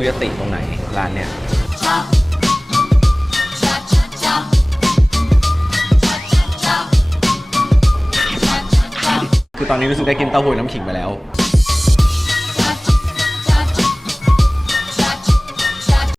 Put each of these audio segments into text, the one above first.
รู้จะติตรงไหนร้านเนี่ยคือตอนนี้รู้สึกได้กินเต้าหู้น้ำขิงไปแล้ว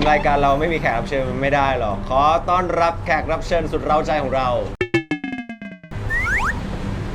รายการเราไม่มีแขกรับเชิญไม่ได้หรอก ขอต้อนรับแขกรับเชิญสุดเร้าใจของเรา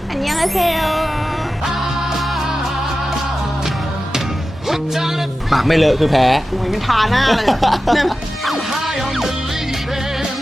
อันยังเซล ปากไม่เลอะคือแพ้โอ้ยมันทาหน้าเลยอะเนี่ย I'm high on believing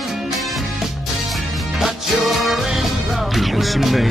that you're in love with me.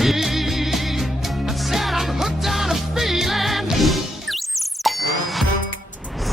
I said I'm hooked on a feeling.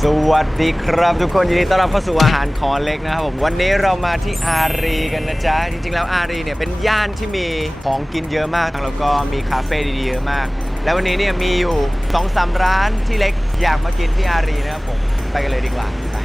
สวัสดีครับทุกคนยินดีต้อนรับเข้าสู่อาหารคอเล็กนะครับผมวันนี้เรามาที่อารีกันนะจ๊ะ จริงๆแล้วอารีเนี่ยเป็นย่านที่มีของกินเยอะมากแล้วก็มีคาเฟ่ดีๆเยอะมาก แล้ววันนี้เนี่ยมีอยู่2อสาร้านที่เล็กอยากมากินที่อารีนะครับผม ไปกันเลยดีกว่าไป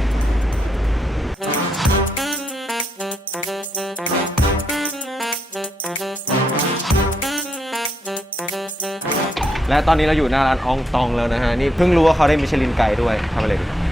และตอนนี้เราอยู่หน้าร้านอองตองแล้วนะฮะ นี่เพิ่งรู้ว่าเขาได้มิชลินไกด์ด้วยเข้าไปเลยดี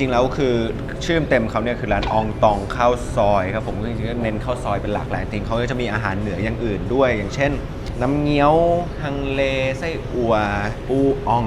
ริง ๆ แล้วคือชื่อเต็มเขาเนี่ยคือร้านอองตองข้าวซอยครับผมจริงๆก็เน้นข้าวซอยเป็นหลักแหล่จริงเขาก็จะมีอาหารเหนืออย่างอื่นด้วย อย่างเช่น น้ำเงี้ยวฮังเลไส้อั่วปูอ่อง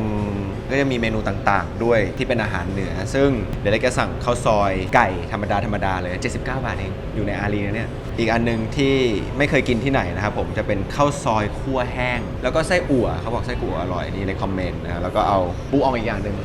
ก็จะมีเมนูต่างๆ ด้วยที่เป็นอาหารเหนือ ซึ่งเดี๋ยวเราจะสั่งข้าวซอยไก่ธรรมดาธรรมดาเลย 79 บาทเองอยู่ในอารีนะเนี่ยอีกอันหนึงที่ไม่เคยกินที่ไหนนะครับผมจะเป็นข้าวซอยคั่วแห้ง แล้วก็ไส้อั่วเขาบอกไส้อั่วอร่อยนี่ในคอมเมนต์นะแล้วก็เอาปูอ่องอีกอย่างหนึ่ง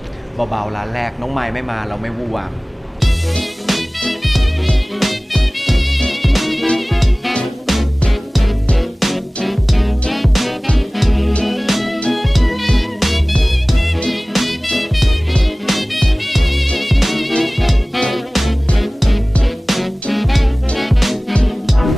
เบาๆร้านแรกน้องไม้ไม่มาเราไม่วู่วาม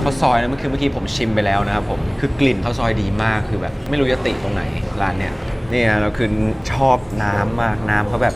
ข้าวซอยนะมันคือเมื่อกี้ผมชิมไปแล้วนะครับผมคือกลิ่นข้าวซอยดีมากคือแบบ ไม่รู้จะติตรงไหนร้านเนี่ย นี่นะเราคือชอบน้ำมากน้ำเขาแบบ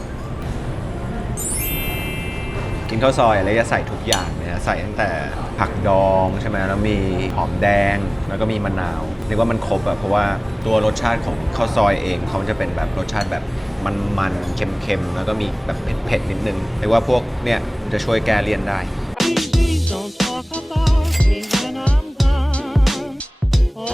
กินข้าวซอยแล้วจะใส่ทุกอย่างเนี่ยใส่ตั้งแต่ผักดองใช่ไหมแล้วมีหอมแดงแล้วก็มีมะนาวเรียกว่ามันครบอะเพราะว่าตัวรสชาติของข้าวซอยเองเขาจะเป็นแบบรสชาติแบบมันๆเค็มๆแล้วก็มีแบบเผ็ดๆนิดนึงเรียกว่าพวกเนี่ยจะช่วยแก้เลี่ยนได้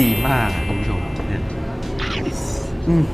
ดีมากคุณผู้ชมเนี่ยอืม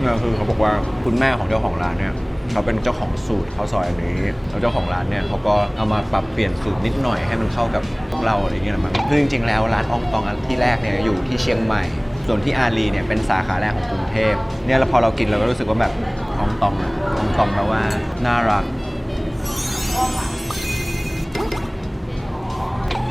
เนี่ยคือเขาบอกว่าคุณแม่ของเจ้าของร้านเนี่ยเขาเป็นเจ้าของสูตรข้าวซอยอันนี้แล้วเจ้าของร้านเนี่ยเขาก็เอามาปรับเปลี่ยนสูตรนิดหน่อยให้มันเข้ากับพวกเราอะไรอย่างเงี้ยนะมั้งคือจริงๆ แล้วร้านอองตองอันที่แรกเนี่ยอยู่ที่เชียงใหม่ ส่วนที่อารีเนี่ยเป็นสาขาแรกของกรุงเทพเนี่ยแล้วพอเรากินเราก็รู้สึกว่าแบบอองตองอะอองตองแปลว่าน่ารัก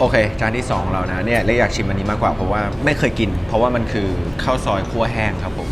โอเค จานที่2ของเรานะเนี่ยเลยอยากชิมอันนี้มากกว่าเพราะว่าไม่เคยกิน เพราะว่ามันคือข้าวซอยคั่วแห้งครับผม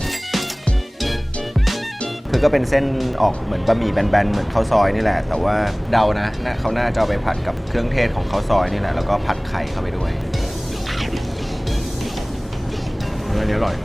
คือก็เป็นเส้นออกเหมือนบะหมี่แบนๆ เหมือนข้าวซอยนี่แหละ แต่ว่าเดานะน่าเขาน่าจะเอาไปผัดกับเครื่องเทศของข้าวซอยนี่แหละ แล้วก็ผัดไข่เข้าไปด้วยอันนี้อร่อย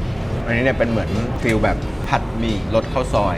อันนี้เนี่ยเป็นเหมือนฟิลแบบผัดหมี่รสข้าวซอย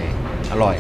อร่อย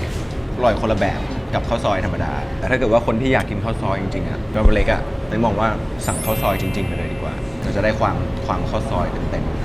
อร่อยคนละแบบกับข้าวซอยธรรมดา แต่ถ้าเกิดว่าคนที่อยากกินข้าวซอยจริงๆอะตัวเล็กอะ เลยมองว่าสั่งข้าวซอยจริงๆไปเลยดีกว่าเราจะได้ความความข้าวซอยเต็มๆ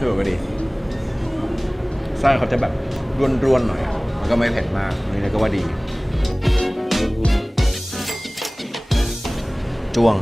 ดูไปดิไส้เขาจะแบบร่วนๆหน่อยอะมันก็ไม่เผ็ดมากนี่เลยก็ว่าดี จ้วง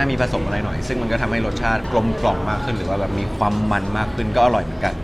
น้ามีผสมอะไรหน่อย ซึ่งมันก็ทำให้รสชาติกลมกล่อมมากขึ้น หรือว่าแบบมีความมันมากขึ้นก็อร่อยเหมือนกัน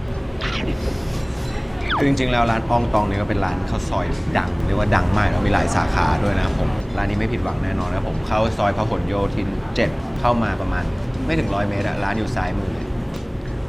คือจริงๆ แล้วร้านอองตองเนี่ยก็เป็นร้านข้าวซอยดังเรียกว่าดังมากแล้วมีหลายสาขาด้วยนะครับผมร้านนี้ไม่ผิดหวังแน่นอนนะครับผมเข้าซอยพหลโยธิน 7 เข้ามาประมาณ ไม่ถึงร้อยเมตรอะร้านอยู่ซ้ายมือเลย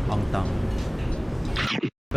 อองตอง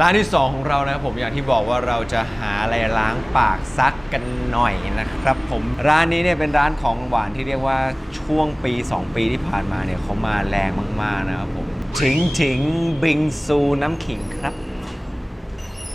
ร้านที่ 2 ของเรานะครับผมอย่างที่บอกว่าเราจะหาอะไรล้างปากซักกันหน่อยนะครับผมร้านนี้เนี่ยเป็นร้านของหวานที่เรียกว่าช่วงปี 2 ปีที่ผ่านมาเนี่ยเขามาแรงมากๆนะครับผมถิงถิงบิงซูน้ำขิงครับ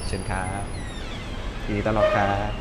เชิญครับยินดีต้อนรับครับ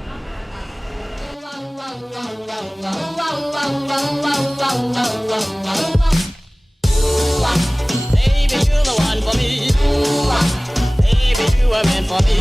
were meant for me.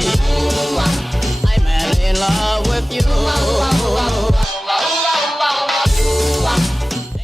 I'm in love with you.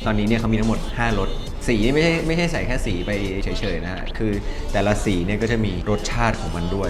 ตอนนี้เนี่ยเขามีทั้งหมด 5รสสีนี่ไม่ใช่ไม่ใช่ใส่แค่สีไปเฉยๆนะฮะ คือแต่ละสีเนี่ยก็จะมีรสชาติของมันด้วย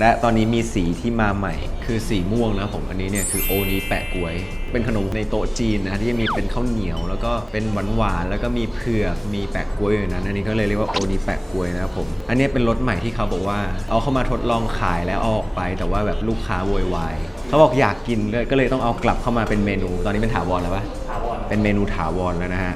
และตอนนี้มีสีที่มาใหม่ คือสีม่วงนะครับผมอันนี้เนี่ยคือโอนีแปะกล้วย เป็นขนมในโต๊ะจีนนะที่จะมีเป็นข้าวเหนียว แล้วก็เป็นหวานหวานๆแล้วก็มีเผือกมีแปะกล้วยอยู่นั้นอันนี้ก็เลยเรียกว่าโอนีแปะกล้วยนะครับผมอันนี้เป็นรสใหม่ที่เขาบอกว่า เอาเข้ามาทดลองขายแล้วเอาออกไป แต่ว่าแบบลูกค้าโวยวายเขาบอกอยากกินเลยก็เลยต้องเอากลับเข้ามาเป็นเมนู ตอนนี้เป็นถาวรแล้วปะถาวรเป็นเมนูถาวรแล้วนะฮะ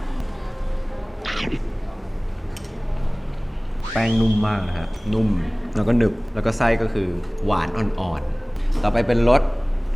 แป้งนุ่มมากนะฮะ นุ่ม แล้วก็หนึบ แล้วก็ไส้ก็คือหวานอ่อนๆ ต่อไปเป็นรส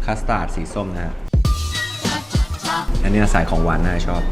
คัสตาร์ดสีส้มนะฮะ อันนี้สายของหวานน่าชอบ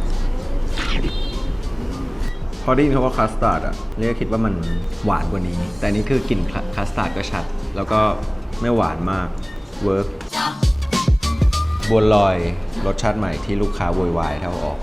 พอได้ยินคำว่าคัสตาร์ดอะเรียกคิดว่ามันหวานกว่านี้ แต่นนี้คือกลิ่นคัสตาร์ดก็ชัด แล้วก็ไม่หวานมาก เวิร์กบัวลอยรสชาติใหม่ที่ลูกค้าโวยวายถ้าอาออก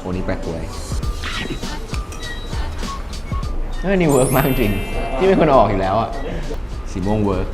โอนี้แปลกกวย เออนี่เวิร์กมากจริงที่เป็นคนออกอยู่แล้วอะสีม่วงเวิร์ก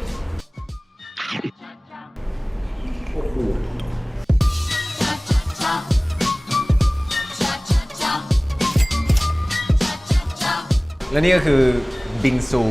และนี่ก็คือบิงซู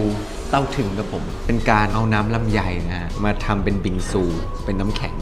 เต้าถึงกับผม เป็นการเอาน้ำลำไยนะฮะมาทำเป็นบิงซู เป็นน้ำแข็ง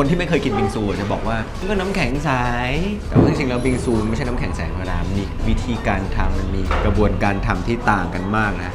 คนที่ไม่เคยกินบิงซูจะบอกว่าก็น้ำแข็งใสแต่ว่าจริงๆแล้วบิงซูไม่ใช่น้ำแข็งใสธรรมดามีวิธีการทำมันมีกระบวนการทำที่ต่างกันมากนะ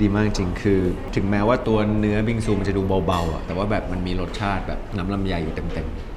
ดีมากจริงคือ ถึงแม้ว่าตัวเนื้อบิงซูมันจะดูเบาๆอะแต่ว่าแบบมันมีรสชาติแบบน้ำลำไยอยู่เต็มๆ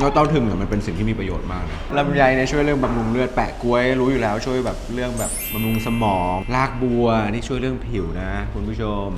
แล้วเต้าถึงเนี่ยมันเป็นสิ่งที่มีประโยชน์มากนะลำไยเนี่ยช่วยเรื่องบำรุงเลือดแปะกล้วยรู้อยู่แล้วช่วยแบบเรื่องแบบบำรุงสมองรากบัวนี่ช่วยเรื่องผิวนะคุณผู้ชม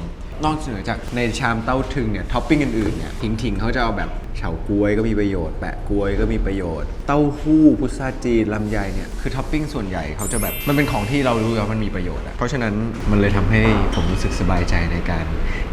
นอกเหนือจากในชามเต้าถึงเนี่ยท็อปปิ้งอื่นๆเนี่ยทิ้งๆเขาจะเอาแบบเฉาก๊วยก็มีประโยชน์แปะกล้วยก็มีประโยชน์ เต้าหู้พุทราจีนลำไยเนี่ยคือท็อปปิ้งส่วนใหญ่เขาจะแบบมันเป็นของที่เรารู้แล้วมันมีประโยชน์อะเพราะฉะนั้นมันเลยทำให้ผมรู้สึกสบายใจในการ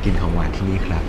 กินของหวานที่นี่ครับ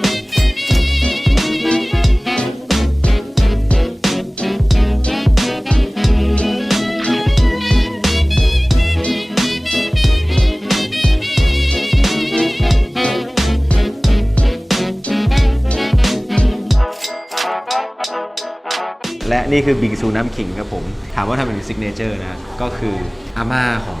และนี่คือบิงซูน้ำขิงครับผม ถามว่าทำเป็นซิกเนเจอร์นะ ก็คืออาม่าของ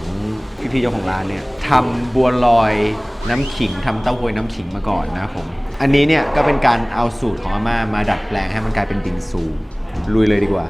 พี่ๆเจ้าของร้านเนี่ยทำบัวลอยน้ำขิงทำเต้าหวยน้ำขิงมาก่อนนะครับผม อันนี้เนี่ยก็เป็นการเอาสูตรของอาม่ามาดัดแปลงให้มันกลายเป็นบิงซูลุยเลยดีกว่า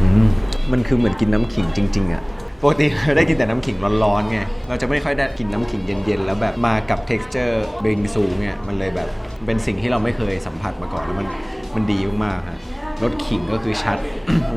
อืมมันคือเหมือนกินน้ำขิงจริง ๆอะ ปกติเราได้กินแต่น้ำขิงร้อนๆไงเราจะไม่ค่อยได้กินน้ำขิงเย็นๆ แล้วแบบมากับ t e x t อร์บิงซูเนี่ยมันเลยแบบเป็นสิ่งที่เราไม่เคยสัมผัสมาก่อนแล้วมันมันดีมากๆฮะรสขิงก็คือชัด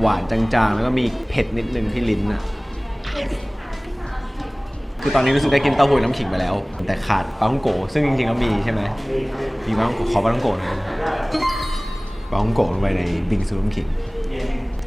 หวานจางๆ แล้วก็มีเผ็ดนิดนึงที่ลิ้นอะคือตอนนี้รู้สึกได้กินเต้าหู้น้ำขิงไปแล้ว แต่ขาดปลาท่องโกซึ่งจริงๆแล้วมีใช่ไหมมีปลาท่องโกขอปลาท่องโกหน่อยนะปลาท่องโกลงไปในบิงซูน้ำขิง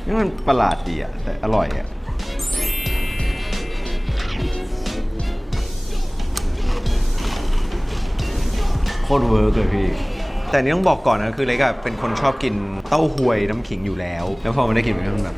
นี่มันประหลาดดีอะแต่อร่อยอะ คตรเวิร์กเลยพี่ แต่อันนี้ต้องบอกก่อนนะคือเล็กอะเป็นคนชอบกินเต้าหวยน้ำขิงอยู่แล้ว แล้วพอมันได้กินมันก็มันแบบ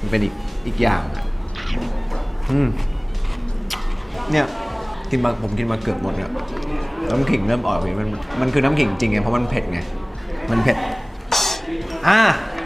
มันเป็นอีกอีกอย่างอะอืมเนี่ยกินมาผมกินมาเกือบหมดเนี่ยน้ำขิงเริ่มออกเลยมันมันคือน้ำขิงจริงไงเพราะมันเผ็ดไงมันเผ็ดอ่า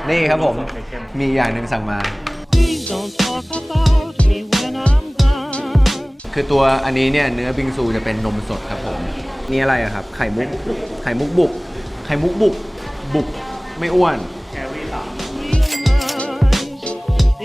นี่ครับผมมีอย่างหนึ่งสั่งมา Please don't talk about me when I'm gone. คือตัวอันนี้เนี่ยเนื้อบิงซูจะเป็นนมสดครับผม นี่อะไรอะครับ ไข่มุก ไข่มุกบุก ไข่มุกบุก บุก ไม่อ้วน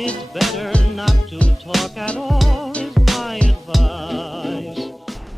It's better not to talk at all is my advice.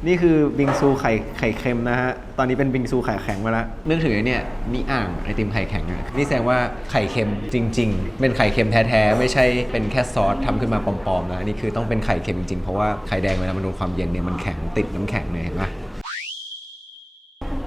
นี่คือบิงซูไข่ไข่เค็มนะฮะ ตอนนี้เป็นบิงซูไข่แข็งมาแล้วนึกถึงไอ้เนี่ยมีอ่างไอติมไข่แข็งอะนี่แสดงว่าไข่เค็มจริง ๆ เป็นไข่เค็มแท้ๆ ไม่ใช่เป็นแค่ซอสทำขึ้นมาปลอมๆนะ อันนี่คือต้องเป็นไข่เค็มจริงๆ เพราะว่าไข่แดงเวลามันโดนความเย็นเนี่ยมันแข็งติดน้ำแข็งเนี่ยเห็นปะ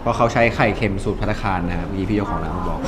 เพราะเขาใช้ไข่เค็มสูตรพัตตาคารนะครับเมื่อกี้พี่เจ้าของร้านมาบอก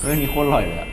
เฮ้ยนี่โคตรอร่อยเลยอะ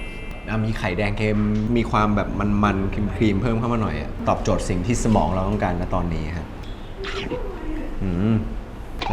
อะมีไข่แดงเค็ม มีความแบบมันๆครีมๆเพิ่มเข้ามาหน่อยอะตอบโจทย์สิ่งที่สมองเราต้องการณตอนนี้ครับอืม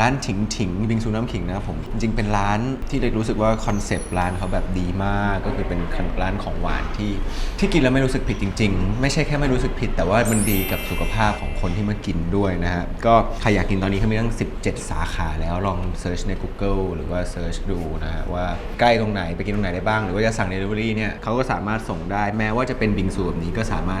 ร้านถิงถิงบิงซูน้ำขิงนะครับผม จริงๆ เป็นร้านที่เล็กรู้สึกว่าคอนเซปต์ร้านเขาแบบดีมากก็คือเป็นร้านของหวานที่ ที่กินแล้วไม่รู้สึกผิดจริง ๆ ไม่ใช่แค่ไม่รู้สึกผิด แต่ว่ามันดีกับสุขภาพของคนที่มากินด้วยนะฮะก็ใครอยากกินตอนนี้เขามีตั้ง 17 สาขาแล้วลองเซิร์ชใน Google หรือว่าเซิร์ชดูนะฮะว่าใกล้ตรงไหนไปกินตรงไหนได้บ้าง หรือว่าจะสั่ง Delivery เนี่ยเขาก็สามารถส่งได้แม้ว่าจะเป็นบิงซูแบบนี้ก็สามาร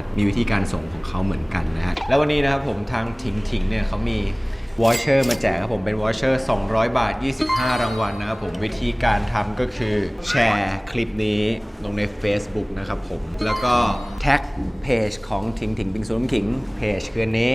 ถมีวิธีการส่งของเขาเหมือนกันนะฮะแล้ววันนี้นะครับผมทางถิงถิงเนี่ยเขามี วอชเชอร์มาแจกครับผมเป็นวอชเชอร์ 200 บาท 25 รางวัลนะครับผมวิธีการทำก็คือแชร์คลิปนี้ลงใน Facebook นะครับผม แล้วก็แท็กเพจของถิงถิงบิงซูน้ำขิงเพจคืนนี้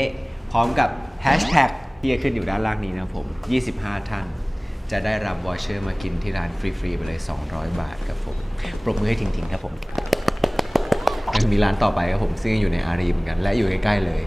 พร้อมกับแฮชแท็กที่จะขึ้นอยู่ด้านล่างนี้นะครับผม 25 ท่าน จะได้รับวอชเชอร์มากินที่ร้านฟรี ๆ ไปเลย 200 บาทครับผม ปรบมือให้ถิงถิงครับผมยังมีร้านต่อไปครับผมซึ่งอยู่ในอารีเหมือนกัน และอยู่ใกล้ๆเลย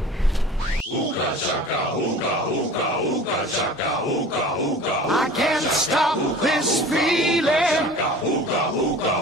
I can't stop this feeling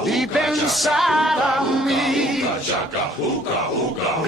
deep inside of me.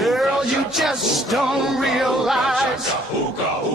Girl, you just don't realize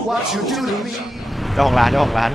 what you do to me. เจ้าของร้านเจ้าของร้าน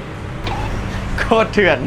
โคตรเถื่อน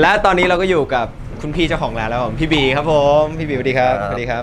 และตอนนี้เราก็อยู่กับคุณพี่เจ้าของร้านแล้วผมพี่บีครับผม พี่บีสวัสดีครับสวัสดีครับ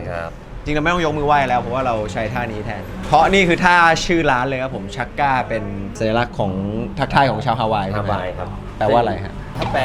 จริงๆเราไม่ต้องยกมือไหว้แล้วเพราะว่าเราใช้ท่านี้แทน เพราะนี่คือท่าชื่อร้านเลยครับผมชักก้าเป็นสัญลักษณ์ของทักทายของชาวฮาวายใช่ไหม ฮาวายครับแปลว่าอะไรฮะ ถ้าแปล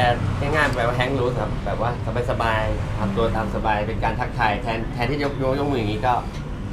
ง่ายๆแปลว่าแฮงรูสครับแบบว่าสบายๆทำตัวตามสบายเป็นการทักทายแทนแทนที่ยกยกยกมืออย่างนี้ก็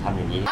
ทำอย่างนี้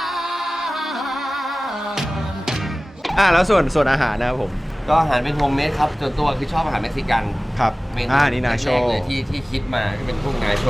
อ่าแล้วส่วนส่วนอาหารนะครับผม ก็อาหารเป็นโฮมเมดครับส่วนตัวคือชอบอาหารเม็กซิกันครับเมนูอ่านี่นาโช แรกๆเลยที่ที่คิดมาก็เป็นพวกนาโช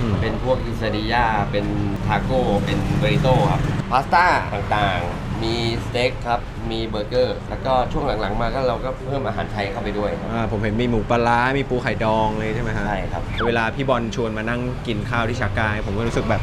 อืม เป็นพวกอิซาดิยาเป็นทาโก้เป็นเบริโต้ครับพาสต้าต่างๆ มีสเต็กครับ มีเบอร์เกอร์ แล้วก็ช่วงหลังๆมาก็เราก็เพิ่มอาหารไทยเข้าไปด้วยครับอ่าผมเห็นมีหมูปลาร้ามีปูไข่ดองเลยใช่ไหมฮะ ใช่ครับ เวลาพี่บอลชวนมานั่งกินข้าวที่ชักกาย ผมก็รู้สึกแบบ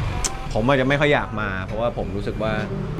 ผมอาจจะไม่ค่อยอยากมา เพราะว่าผมรู้สึกว่า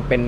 เป็น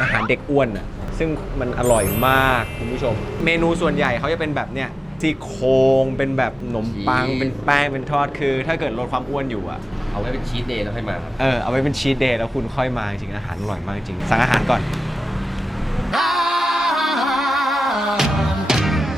อาหารเด็กอ้วนอะ ซึ่งมันอร่อยมากคุณผู้ชม เมนูส่วนใหญ่เขาจะเป็นแบบเนี้ยซี่โครงเป็นแบบขนมปัง ชีส เป็นแป้งเป็นทอดคือ ถ้าเกิดลดความอ้วนอยู่อะเอาไว้เป็นชีสเดย์แล้วค่อยมาครับ เออเอาไว้เป็นชีสเดย์แล้วคุณค่อยมาจริงๆอาหารอร่อยมากจริงสั่งอาหารก่อน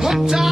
I'm hooked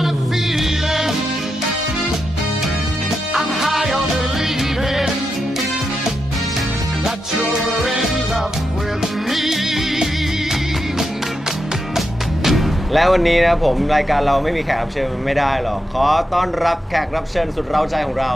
และวันนี้นะครับผมรายการเราไม่มีแขกรับเชิญไม่ได้หรอก ขอต้อนรับแขกรับเชิญสุดเร้าใจของเรา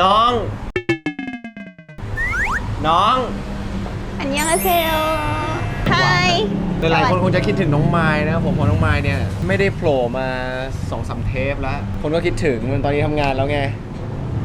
น้อง น้อง อันยังอาเซลไฮหลายๆคนคงจะคิดถึงน้องไม้นะครับผมเพราะน้องไม้เนี่ยไม่ได้โผล่มาสองสามเทปแล้ว คนก็คิดถึงมันตอนนี้ทำงานแล้วไง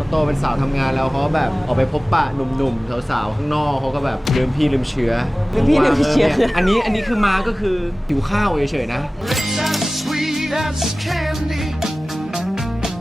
พอโตเป็นสาวทำงานแล้วเขาก็แบบออกไปพบปะหนุ่มๆสาวๆข้างนอกเขาก็แบบลืมพี่ลืมเชื้อลืมพี่ลืมเชื้อว่านี่ยอันนี้อันนี้คือมาก็คือหิวข้าวเฉยๆนะ It's as sweet as candy.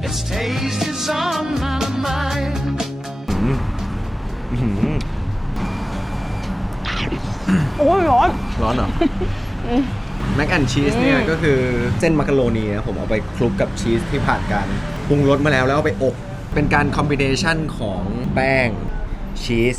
Its taste is on my mind. โอ้ยร้อน ร้อนเหรอแม็กแอนชีสเนี่ยก็คือเส้นมักกะโรนีนะผมเอาไปคลุกกับชีสที่ผ่านการปรุงรสมาแล้วแล้วเอาไปอบ เป็นการคอมบิเนชันของแป้ง ชีส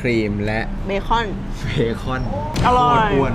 ครีมและเบคอน เบคอนอร่อย โคตรอ้วน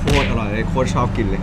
โคตรอร่อยเลยโคตรชอบกินเลย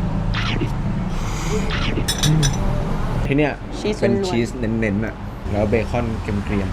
ที่เนี่ยชีสเป็นล้วนๆ ชีสเน้นๆอะแล้วเบคอนเกรียม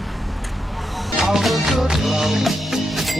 All the good love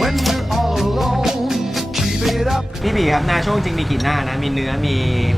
when we're all alone. Keep it up. ๆพี่บีครับนาโชจริงมีกี่หน้านะ มีเนื้อมี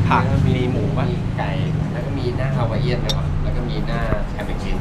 ผักมีหมูป่ะมีไก่ แล้วก็มีหน้าฮาวายเอียนนะครับแล้วก็มีหน้าแฮมเบอร์ชีสนะครับอ๋อ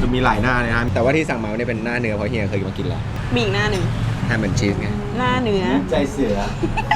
คือมีหลายหน้าเลยนะครับแต่ว่าที่สั่งมาเนี่ยเป็นหน้าเนื้อเพราะเฮียเคยมากินแล้วมีอีกหน้าหนึ่งแฮมเป็นชีสไงหน้าเนื้อ ใจเสือ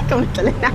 กำลังจะเลยนะ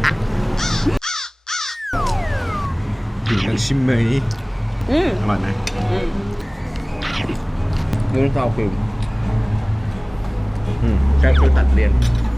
ถึงกันชิมไหมอืมอร่อยไหมอืมเนื้อซาวครีมอืมแค่คือตัดเลี่ยน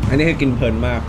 อันนี้คือกินเพลินมาก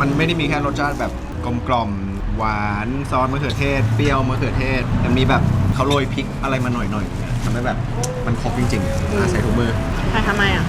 มันไม่ได้มีแค่รสชาติแบบกลมกล่อมๆ หวานซอสมะเขือเทศ เปรี้ยวมะเขือเทศแต่มีแบบเขาโรยพริกอะไรมาหน่อยๆเนี่ยทำให้แบบมันครบจริงๆอะอะใส่ถุงมือ ใครทำไมอะ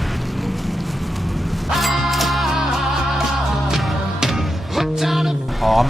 Hooked ร้อม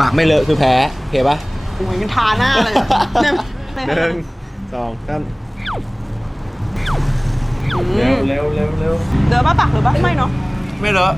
ปากไม่เลอะคือแพ้โอเคปะ โอ้ยมันทาหน้าเลยเนี่ยหนึ่งสองสามเร็วเร็วเร็วเร็วเดินป้าปากหรือป้าไม่เนาะไม่เลอะ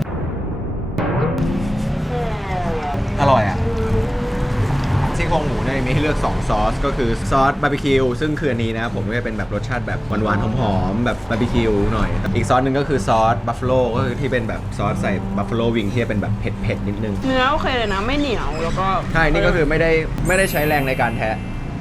ซี่โครงหมูเนี่ยมีให้เลือก 2 ซอส ก็คือซอสบาร์บีคิวซึ่งคืออันนี้นะครับผมก็จะเป็นแบบรสชาติแบบหวานๆหอมๆแบบบาร์บีคิวหน่อย อีกซอสหนึ่งก็คือซอสบัฟฟาโลก็คือที่เป็นแบบซอสใส่บัฟฟาโลวิงที่เป็นแบบเผ็ดๆนิดนึงเนื้อโอเคเลยนะไม่เหนียวแล้วก็ใช่นี่ก็คือไม่ได้ไม่ได้ใช้แรงในการแทะ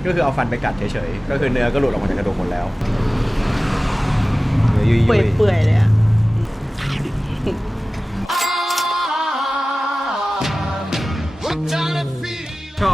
ก็คือเอาฟันไปกัดเฉยๆก็คือเนื้อก็หลุดออกมาจากกระดูกหมดแล้วเนื้อยุ่ยเปื่อยๆเลยอะ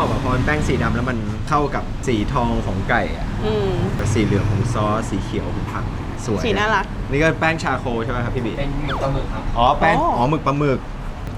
อบอะพอมันแป้งสีดำแล้วมันเข้ากับสีทองของไก่อะอืมกับสีเหลืองของซอสสีเขียวของผักสวยสีน่ารัก นี่ก็แป้งชาโคใช่ไหมครับพี่บีเป็นหมึกปลาหมึกครับ อ๋อแป้งอ๋ออ๋อ๋อหมึกปลาหมึก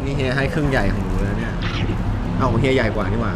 นี่เฮียให้ครึ่งใหญ่ของหนูแล้วเนี่ยเอ้าเฮียใหญ่กว่านี่หว่า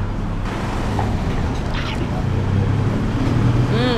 อืม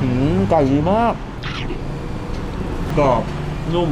หืมไก่ดีมากกรอบนุ่ม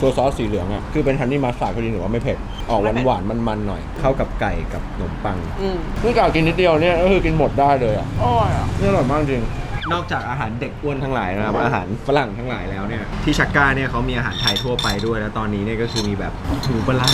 ตัวซอสสีเหลืองอะคือเป็นฮันนี่มัสตาร์ดพอดีหรือว่าไม่เผ็ด ออกหวานหวานๆมันๆหน่อย เข้ากับไก่กับขนมปังอืมนี่กากินนิดเดียวเนี่ยก็คือกินหมดได้เลยอะอร่อยอะนี่อร่อยมากจริง นอกจากอาหารเด็กอ้วนทั้งหลายนะครับ อาหารฝรั่งทั้งหลายแล้วเนี่ยที่ชักก้าเนี่ยเขามีอาหารไทยทั่วไปด้วยแล้วตอนนี้เนี่ยก็คือมีแบบหมูปลาร้า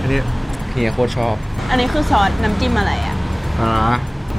อันนี้เฮียโคตรชอบอันนี้คือซอสน้ำจิ้มอะไรอะปลาร้า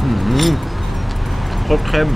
หืมโคตรเข้ม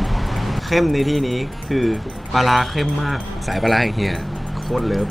เข้มในที่นี้คือปลาร้าเข้มมากสายปลาร้าของเฮียโคตรเลิฟ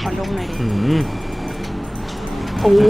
ขอดมหน่อยดิหืมโอ้โห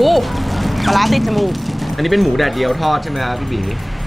ปลาร้าติดจมูก อันนี้เป็นหมูแดดเดียวทอดใช่ไหมครับพี่บี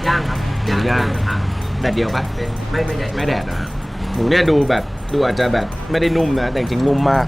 ย่างครับหมูย่างครับแดดเดียวปะเป็นไม่ไม่ใหญ่ไม่แดดนะหมูเนี่ยดูแบบดูอาจจะแบบไม่ได้นุ่มนะ แต่จริงๆนุ่มมาก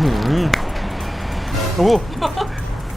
หืมอู้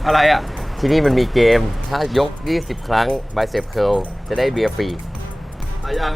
อะไรอะ ที่นี่มันมีเกม ถ้ายก 20 ครั้งบ i เซ p เคิลจะได้เบียร์ฟรี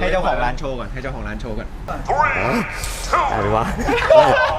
ให้เจ้าของร้านโชว์ก่อน ให้เจ้าของร้านโชว์ก่อนอะไรวะ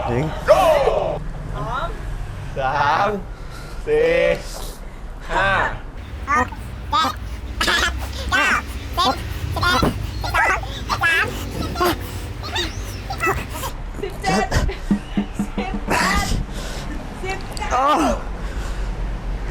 หนึ่งสามสี่ห้า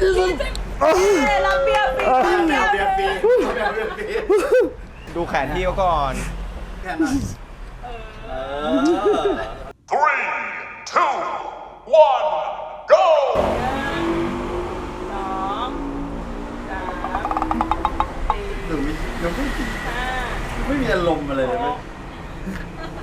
ดูแขนพี่เขาก่อน Three, two, one, go!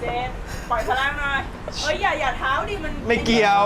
เจนปล่อยพลังหน่อยเอ้ยอย่าอย่าเท้าดิมันไม่เกี่ยว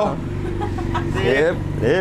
เซฟนี่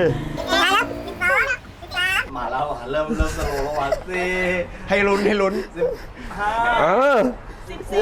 มาแล้วเริ่มเริ่มสโลว์แล้วว่ะสี่ให้ลุ้นให้ลุ้น เออสิบสี่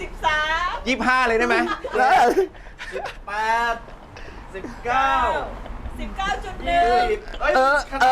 สิบสามยี่ห้าเลยได้ไหมได้แปดสิบเก้าสิบเก้าจุดหนึ่งเออเอ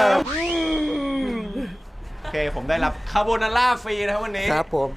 อโอเค ผมได้รับคาโบนาร่าฟรีนะครับวันนี้ครับผม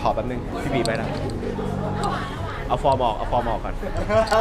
ขอแป๊บนึง พี่บีไปนะ เอาฟอร์มออก เอาฟอร์มออกก่อน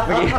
เมื่อกี้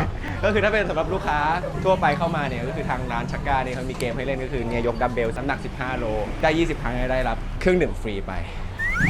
ก็คือถ้าเป็นสำหรับลูกค้าทั่วไปเข้ามาเนี่ยก็คือทางร้านชักก้าเนี่ยเขามีเกมให้เล่นก็คือเนี่ยยกดัมเบลน้ำหนัก 15 โล ได้ 20 ครั้งได้รับเครื่องดื่มฟรีไป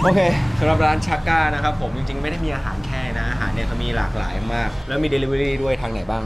โอเคสำหรับร้านชักก้านะครับผมจริงๆ ไม่ได้มีอาหารแค่นะอาหารเนี่ยเขามีหลากหลายมาก แล้วมี Delivery ด้วยทางไหนบ้าง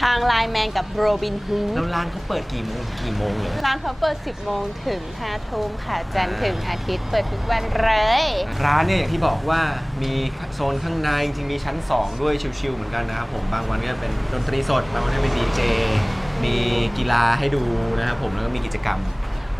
ทางไลน์แมนกับโรบินฮูแล้วร้านเขาเปิดกี่โมงกี่โมงเลยร้านเขาเปิด 10 โมงถึง5ทุ่มค่ะ จันทร์ถึงอาทิตย์เปิดทุกวันเลย ร้านเนี่ยอย่างที่บอกว่ามีโซนข้างในจริงๆมีชั้น 2 ด้วยชิลๆเหมือนกันนะครับผมบางวันก็เป็นดนตรีสดบางวันก็เป็นดีเจมีกีฬาให้ดูนะครับผมแล้วก็มีกิจกรรม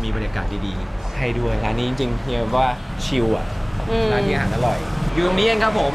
มีบรรยากาศดีๆ ให้ด้วยร้านนี้จริงๆเฮียว่าชิลอะอืม ร้านที่อาหารอร่อย อยู่ตรงนี้เองครับผม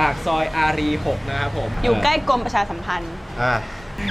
ปากซอยอารี6นะครับผมอยู่ใกล้กรมประชาสัมพันธ์ อ่า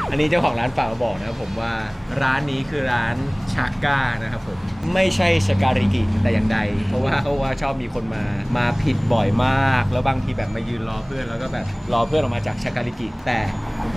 อันนี้เจ้าของร้านฝากมาบอกนะครับผมว่าร้านนี้คือร้านชาก้านะครับผมไม่ใช่ชาการิกิแต่อย่างใด เพราะว่าเขาว่าชอบมีคนมามาผิดบ่อยมาก แล้วบางทีแบบมายืนรอเพื่อนแล้วก็แบบรอเพื่อนออกมาจากชาการิกิแต่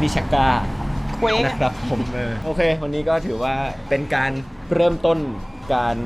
นี่ชาก้าเคว้งนะครับผมเออโอเค วันนี้ก็ถือว่าเป็นการเริ่มต้น การ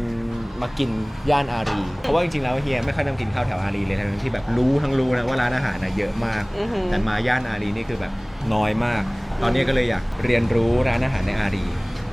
มากินย่านอารี เพราะว่าจริงๆแล้วเฮียไม่ค่อยนั่งกินข้าวแถวอารีเลยทั้งที่แบบรู้ทั้งรู้นะว่าร้านอาหารน่ะเยอะมาก อือหือ แต่มาย่านอารีนี่คือแบบน้อยมาก ตอนนี้ก็เลยอยากเรียนรู้ร้านอาหารในอารี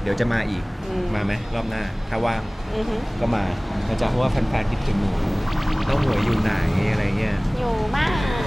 เดี๋ยวจะมาอีกอืมมาไหมรอบหน้า ถ้าว่างอือหือก็มานะจ๊ะเพราะว่าแฟนๆคิดถึงหนูน้องหมวยอยู่ไหนอะไรเงี้ยอยู่มาก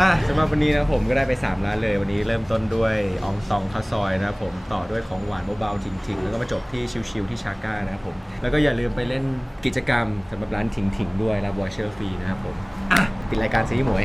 อะสำหรับวันนี้นะครับผมก็ได้ไป 3 ร้านเลยวันนี้เริ่มต้นด้วยอองซองข้าวซอยนะครับผมต่อด้วยของหวานเบาๆถิงๆ แล้วก็มาจบที่ชิวๆที่ชาก้านะครับผมแล้วก็อย่าลืมไปเล่นกิจกรรมสำหรับร้านถิงๆด้วยรับวอเชอร์ฟรีนะครับผมอะปิดรายการซีหมวย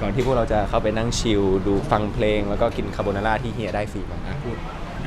ก่อนที่พวกเราจะเข้าไปนั่งชิลดูฟังเพลง แล้วก็กินคาโบนาร่าที่เฮียได้ฟรีมาอะพูด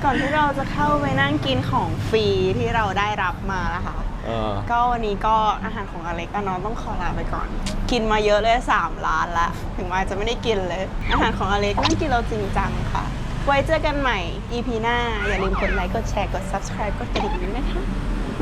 ก่อนที่เราจะเข้าไปนั่งกินของฟรีที่เราได้รับมานะคะ เออ ก็วันนี้ก็อาหารของอเล็กกับน้องต้องขอลาไปก่อน กินมาเยอะเลย3ร้านละ ถึงว่าจะไม่ได้กินเลย อาหารของอเล็กนั่งกินเราจริงจังค่ะ ไว้เจอกันใหม่ EP หน้า อย่าลืมกดไลค์ กดแชร์ กด subscribe กดกระดิ่งด้วยนะคะ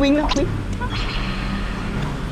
วิ่งแล้ววิ่ง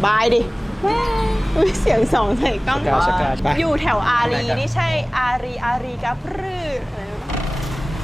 บายดิว้ายอุ๊ยเสียงสองใส่กล้องชะกาชะกาไป อยู่แถวอารีไปกันนี่ใช่อารีอารีกับพรืดอะไรนะ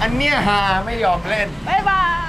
อันเนี้ยฮาไม่ยอมเล่น บ๊ายบาย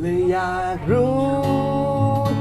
เลยอยากรู้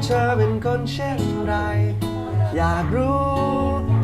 เธอเป็นคนเช่นไร อยากรู้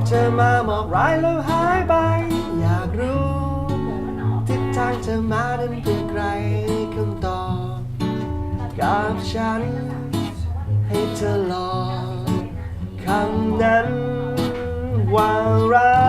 เธอมาหมอกร้ายแล้วหายไป อยากรู้ ทิศทางเธอมานั้นเพียงไกลคำตอบกับฉัน ให้เธอลองคำนั้นว่ารั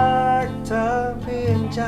กเธอเพียงใจ